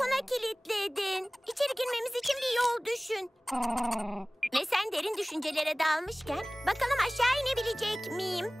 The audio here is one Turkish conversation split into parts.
balkona kilitledin. İçeri girmemiz için bir yol düşün. Ve sen derin düşüncelere dalmışken bakalım aşağı inebilecek miyim?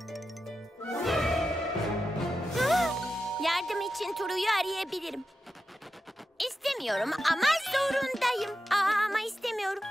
Yardım için Turu'yu arayabilirim. İstemiyorum ama zorundayım. Aa, ama istemiyorum.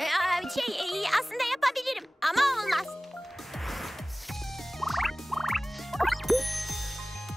Ee, şey e, aslında yapabilirim ama olmaz.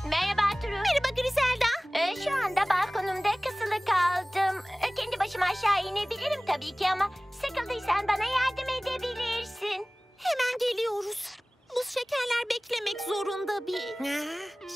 Merhaba Turu. Merhaba Griselda. Ee, şu anda balkonumda kısılı kaldım. Ee, kendi başıma aşağı inebilirim tabii ki ama sıkıldıysan bana yardım edebilirsin. Hemen geliyoruz. Buz şekerler beklemek zorunda bir.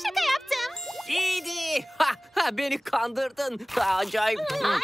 Şaka yaptım. İyiydi. Ha, ha, beni kandırdın. Ha, Acayip. Alo.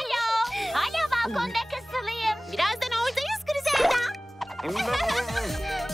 Hala balkonda kısılıyım. Birazdan oradayız. Griselda.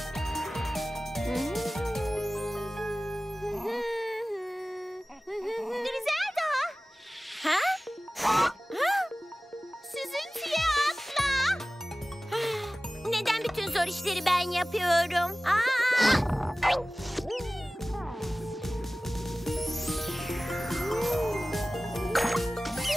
yapıyorum? Aa!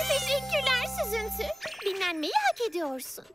Teşekkürler Süzüntü. Dinlenmeyi hak ediyorsun.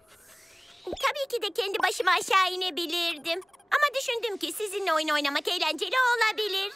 Tabii ki de kendi başıma aşağı inebilirdim. Ama düşündüm ki sizinle oyun oynamak eğlenceli olabilir.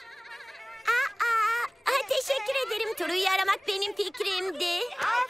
Aa, aa, teşekkür ederim. Turu'yu aramak benim fikrimdi. Turu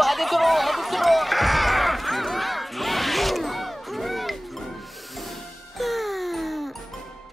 Hadi Turu, hadi Turu, hadi Turu.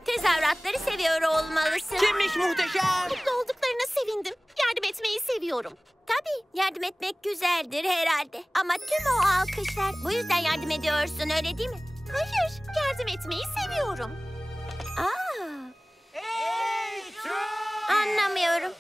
Tezahüratları seviyor olmalısın. Kimmiş muhteşem? Mutlu olduklarına sevindim. Yardım etmeyi seviyorum. Tabii yardım etmek güzeldir herhalde. Ama tüm o alkışlar bu yüzden yardım ediyorsun öyle değil mi? Hayır, yardım etmeyi seviyorum. Aa. Anlamıyorum.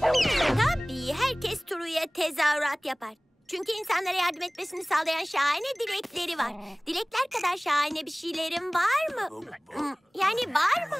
Tabii herkes Turu'ya tezahürat yapar. Çünkü insanlara yardım etmesini sağlayan şahane dilekleri var. Dilekler kadar şahane bir şeylerim var mı? Hmm, Yani var mı?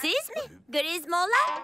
Siz mi? Grizmolar?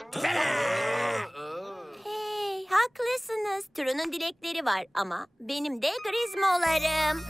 Hey, haklısınız. Turu'nun dilekleri var ama benim de Grizmolarım.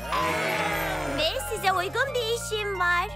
Ve size uygun bir işim var.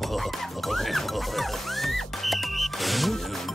片岡さ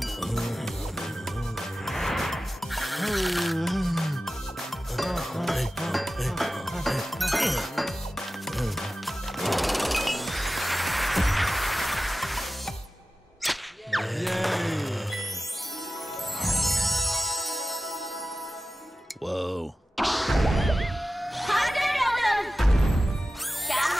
ん。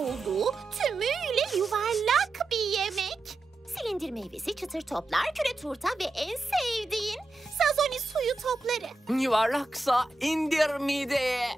olduğu tümüyle yuvarlak bir yemek. Silindir meyvesi, çıtır toplar, küre turta ve en sevdiğin sazoni suyu topları. Yuvarlaksa indir mideye.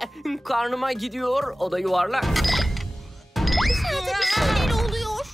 Karnıma gidiyor, o da yuvarlak. Dışarıda bir şeyler oluyor.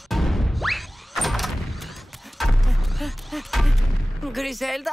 Griselda,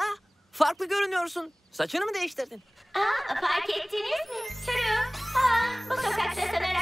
farklı görünüyorsun. Saçını mı değiştirdin? Aa, fark ettiniz mi? Tırı. Bu sokakta sanırım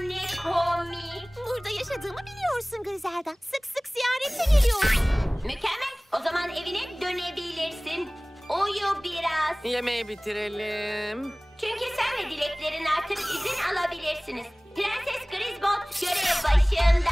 ne komik. Burada yaşadığımı biliyorsun Griselda. Sık sık ziyarete geliyorum. Mükemmel. O zaman evine dönebilirsin. Uyu biraz. Yemeği bitirelim. Çünkü sen ve dileklerin artık izin alabilirsiniz. Prenses Griswold görev başında.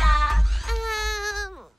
Aa,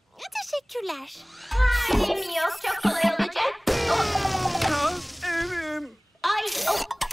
teşekkürler. Halim yok. Çok kolay olacak. Oh, Evim. ay. oh.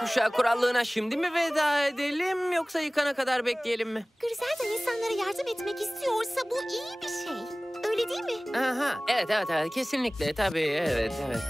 Gökkuşağı kurallığına şimdi mi veda edelim yoksa yıkana kadar bekleyelim mi? Griselda insanlara yardım etmek istiyorsa bu iyi bir şey. Öyle değil mi? Aha, evet evet evet kesinlikle tabii evet evet.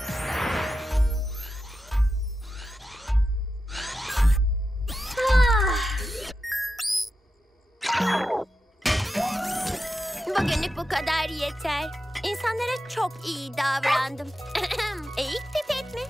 Bugünlük bu kadar yeter. İnsanlara çok iyi davrandım. Eğik pipet mi?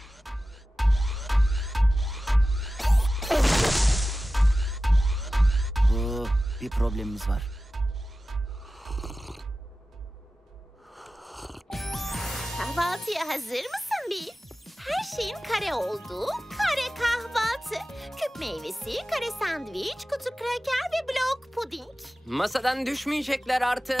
Hazır mısın bir? Her şeyin kare olduğu kare kahvaltı. Küp meyvesi, kare sandviç, kutu kraker ve blok puding. Masadan düşmeyecekler artık.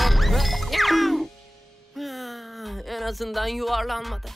en azından yuvarlanmadı.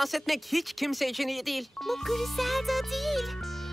Dans etmek hiç kimse için iyi değil. Bu Griselda değil.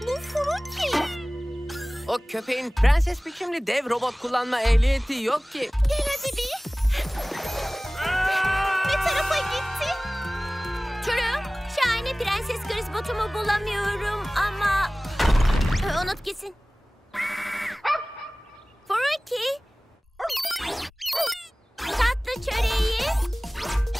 Bu Fruki. O köpeğin prenses biçimli dev robot kullanma ehliyeti yok ki.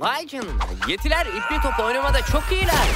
Vay canına. Yetiler ipli top oynamada çok iyiler.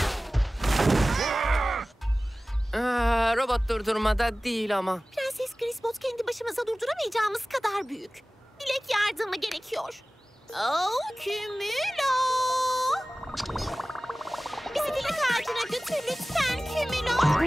Aa, robot durdurmada değil ama. Prenses Griswold kendi başımıza durduramayacağımız kadar büyük. Dilek yardımı gerekiyor. Oh, Kümülo! Bizi dilek ağacına götür lütfen Kümülo.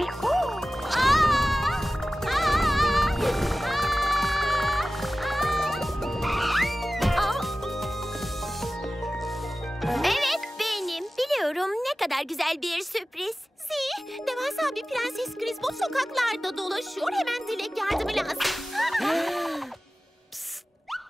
Kadar güzel bir sürpriz. Zi, devasa bir Prenses Griswold sokaklarda dolaşıyor. Hemen dilek yardımı lazım.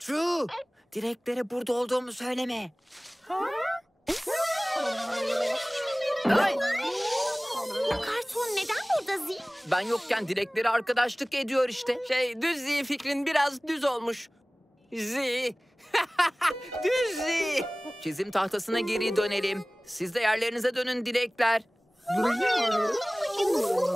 True. Direklere burada olduğumu söyleme. Bu karton neden burada Zi? Ben yokken dilekleri arkadaşlık ediyor işte. Şey düz Z fikrin biraz düz olmuş. Z. düz Z. Çizim tahtasına geri dönelim. Siz de yerlerinize dönün dilekler.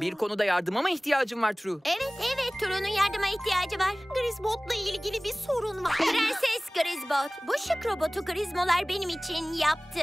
Bir konuda yardıma mı ihtiyacım var True? Evet evet True'nun yardıma ihtiyacı var. Grisbot'la ilgili bir sorun var. Prenses Grisbot. Bu şık robotu Grizmolar benim için yaptı.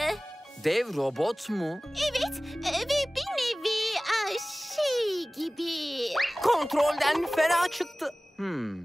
Dev robot mu? Evet e, ve bir nevi e, şey gibi. Kontrolden fena çıktı. Hmm.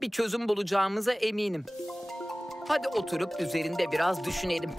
Bir çözüm bulacağımıza eminim. Hadi oturup üzerinde biraz düşünelim.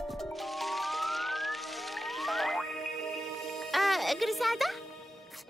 E, Griselda?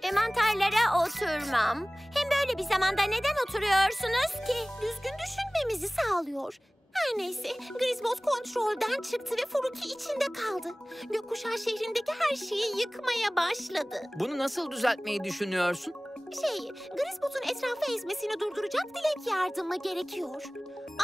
E, mantarlara oturmam. Hem böyle bir zamanda neden oturuyorsunuz ki? Düzgün düşünmemizi sağlıyor. Her neyse, Grisbot kontrolden çıktı ve Furuki içinde kaldı. Gökkuşağı şehrindeki her şeyi yıkmaya başladı. Bunu nasıl düzeltmeyi düşünüyorsun? Şey, Grisbot'un etrafı ezmesini durduracak dilek yardımı gerekiyor.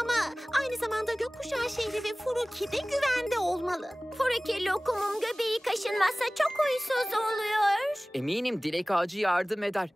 Ama aynı zamanda gökkuşağı şehri ve Furuki de güvende olmalı. Furuki lokumum göbeği kaşınmazsa çok huysuz oluyor. Eminim dilek ağacı yardım eder.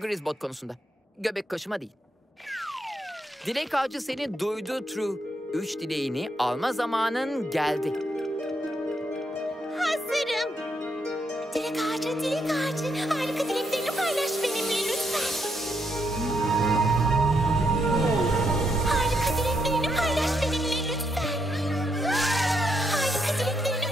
Grisbot konusunda. Göbek kaşıma değil. Dilek ağacı seni duydu True. Üç dileğini alma zamanın geldi.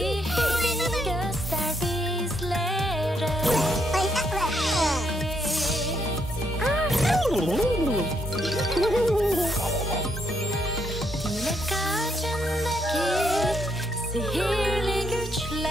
Sihirini göster bizlere Dilek ağacındaki sihirli güçler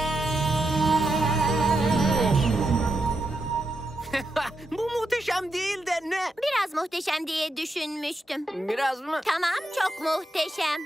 Bu muhteşem değil de ne? Biraz muhteşem diye düşünmüştüm. Biraz mı? Tamam çok muhteşem.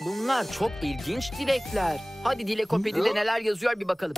Bunlar çok ilginç dilekler. Hadi dilekopedide neler yazıyor bir bakalım.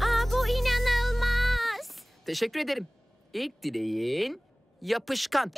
Aa bu inanılmaz. Teşekkür ederim. İlk dileğin yapışkan.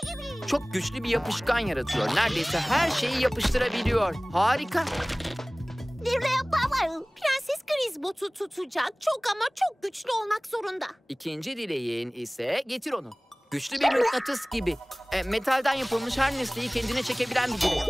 Çok güçlü bir yapışkan yaratıyor. Neredeyse her şeyi yapıştırabiliyor. Harika. Prenses Grisbot'u tutacak. Çok ama çok güçlü olmak zorunda. İkinci dileğin ise getir onu. Güçlü bir mıknatıs gibi. E, metalden yapılmış her nesneyi kendine çekebilen bir dilek.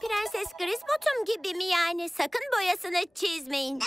Prenses Grisbot'um gibi mi yani? Sakın boyasını çizmeyin.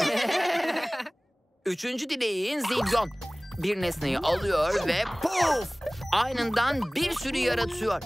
Üçüncü dileğin zilyon. Bir nesneyi alıyor ve puf! Aynından bir sürü yaratıyor.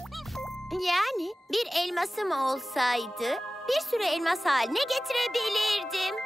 Yani bir elmasım olsaydı bir sürü elmas haline getirebilirdim.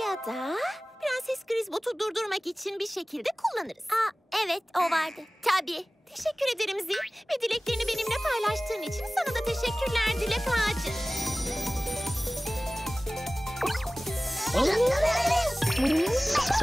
Ya da Prenses Grisbot'u durdurmak için bir şekilde kullanırız. Aa evet o vardı. Tabii. Teşekkür ederim Zil ve dileklerini benimle paylaştığın için sana da teşekkürler Dilek Ağacı.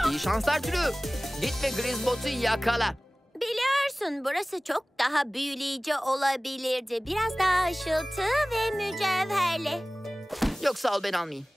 İyi şanslar türü. Git ve Grisbot'u yakala. Biliyorsun burası çok daha büyüleyici olabilirdi. Biraz daha ışıltı ve mücevherli. Yoksa al ben almayayım.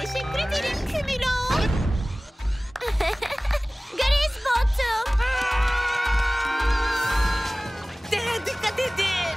Teşekkür ederim Kümülo. Grisbot'um. De, dikkat edin.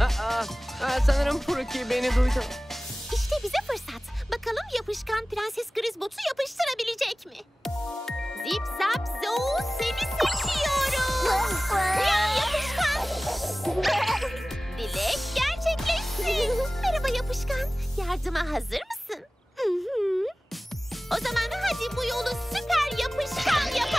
Aa, aa, sanırım Furuki beni duydu.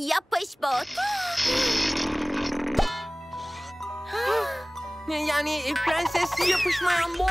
Prenses yapışbot. Yani prenses yapışmayan bot.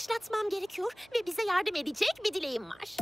Yavaşlatmam gerekiyor ve bize yardım edecek bir dileğim var.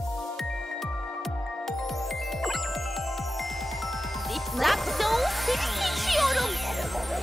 Zip zap zoo seni seçiyorum.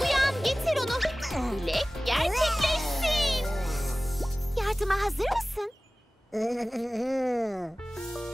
Uyan getir onu. Dilek gerçekleşsin. Yardıma hazır mısın?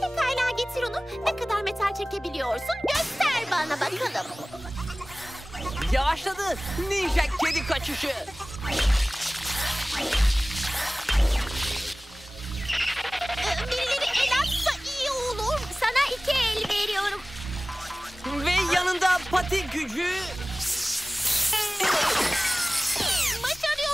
Pekala getir onu. Ne kadar metal çekebiliyorsun göster bana bakalım. Yavaşladı. Ninja kedi kaçışı. Yanında pati gücü.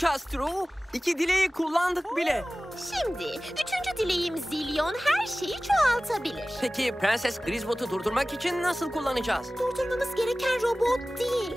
True? İki dileği kullandık bile. Şimdi üçüncü dileğim Zilyon her şeyi çoğaltabilir. Peki Prenses Griswold'u durdurmak için nasıl kullanacağız? Durdurmamız gereken robot değil.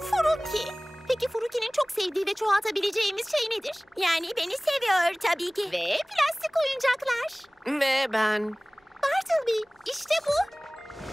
Furuki. Peki Furuki'nin çok sevdiği ve çoğaltabileceğimiz şey nedir? Yani beni seviyor tabii ki. Ve plastik oyuncaklar. Ve ben... Bartleby işte bu.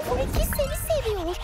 Furuki seni seviyor.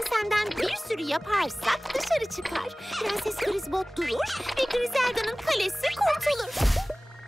Senden bir sürü yaparsak dışarı çıkar. Prenses Grisbot durur ve Griselda'nın kalesi kurtulur.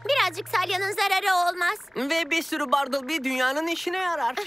Birazcık salyanın zararı olmaz. Ve bir sürü Bartleby dünyanın işine yarar.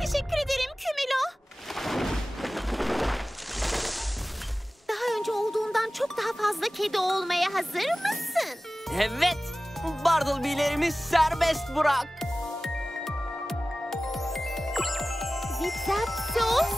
Teşekkür ederim Kümülo. Daha önce olduğundan çok daha fazla kedi olmaya hazır mısın? evet. Bartleby'lerimi serbest bırak. Zip zap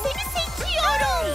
seni seçiyorum.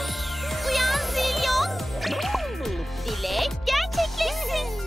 Uyan Zilyon. Dilek gerçekleşsin.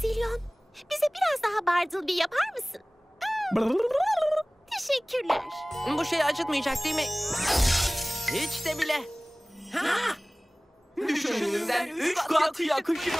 Zilyon bize biraz daha Bartleby yapar mısın? Teşekkürler. Bu şey acıtmayacak değil mi? Hiç de bile. Ha! Düşündüğümden üç kat yakışıyor.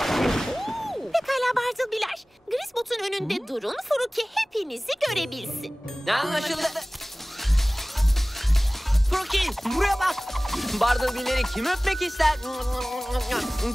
Pekala Bartleby'ler. Grisbot'un önünde durun. Furuki hepinizi görebilsin. Anlaşıldı. Fruki buraya bak. Bartleby'leri kim öpmek ister?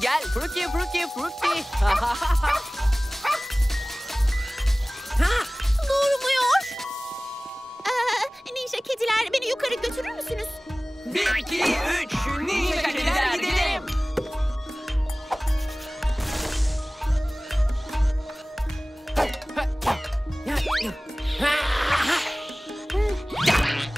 Gel Fruki Fruki Fruki. Durmuyor. Ee, ninja kediler beni yukarı götürür müsünüz? Bir, iki, üç. Ninja kediler gidelim. Şimdi.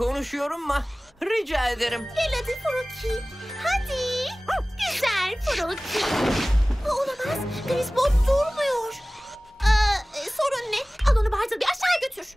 Konuşuyorum mu? Rica ederim. Gel hadi Furuki. Hadi. Güzel Furuki. O olamaz. Grisbot durmuyor. Ee, sorun ne? Al onu Bartleby aşağı götür.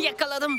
Yakaladım.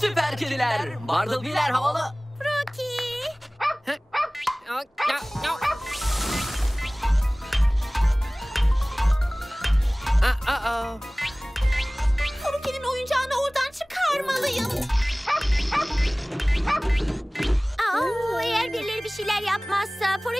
Süper kediler. Bartleby'ler havalı. Rocky.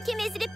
Furukim ezilip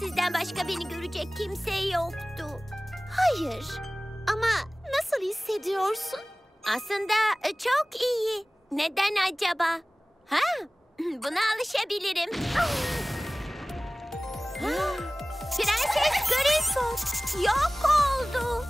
sizden başka beni görecek kimse yoktu. Hayır. Ama nasıl hissediyorsun? Aslında e, çok iyi. Neden acaba? Ha? Buna alışabilirim. Prenses Griswold yok oldu.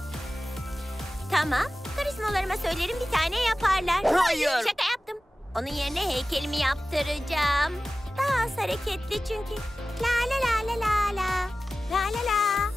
Tamam. Karizmalarıma söylerim bir tane yaparlar. Hayır. Şaka yaptım. Onun yerine heykelimi yaptıracağım. Daha az hareketli çünkü. La la la la la la. La la la.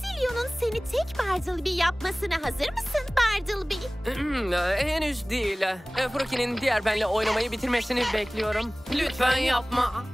Silio'nun seni tek Bartleby yapmasına hazır mısın Bartleby? Hmm, e, Henüz değil. E, Furuki'nin diğer benle oynamayı bitirmesini bekliyorum. Lütfen yapma.